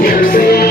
Never say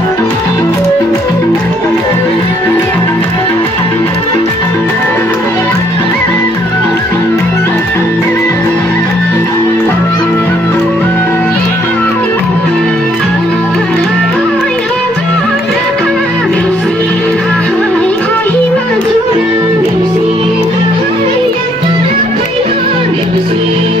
you.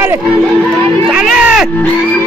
Dale. Dale.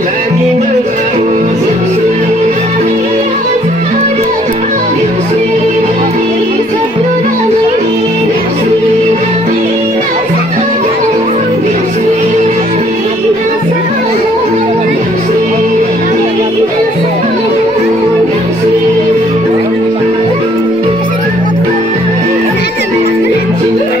Amen.